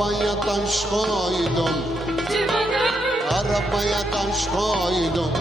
taş koydum. Arabaya taş koydum.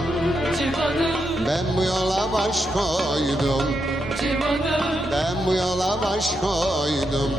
Civanım, Ben bu yola baş koydum. Civanım, Ben bu yola baş koydum.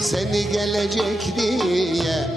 Seni gelecek diye.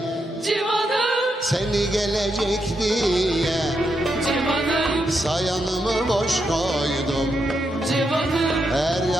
Civanım, Seni gelecek diye. Civanım, Sayanımı boş koydum. Civanım, Her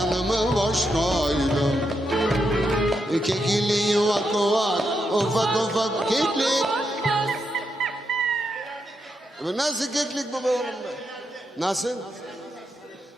Kekili yuvak uvak Ufak ufak keklik Nasıl keklik bu be oğlum be? Nasıl?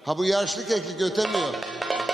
Ha bu yaşlı keklik ötemiyor.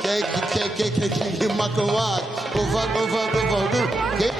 Kek kek kek keklik yuvak uvak Ufak ufak ufak. Kek.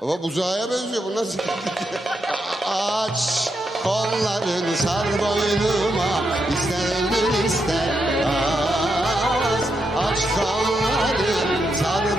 Baba buzağa benziyor bu nasıl keklik? Aç kollarını sar boynuma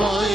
kollarını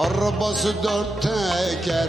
Arabası dört teker.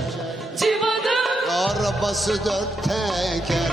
Civanım, Arabası dört teker.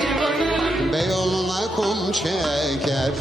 Civanım, Beyoğlu'na kum çeker.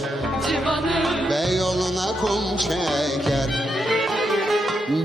Civanım, Beyoğlu'na kum çeker.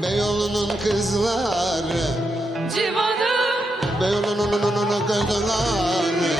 Beyoğlu'nun kızları. Civanım, Beyoğlu'nun kızları.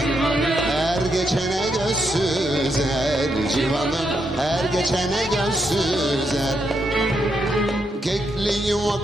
Civanım, Her geçene göz süzer. Civanım Her geçene göz süzer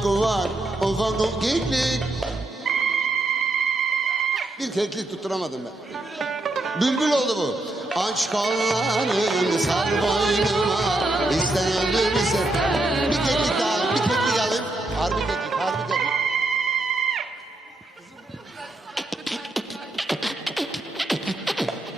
var ufak keklik Bir keklik tutturamadım ben. Bülbül oldu bu. Aç kollarını sar boynuma. İster öldür ister Bir keklik daha bir keklik alayım. Harbi keklik harbi keklik.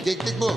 Keklik bu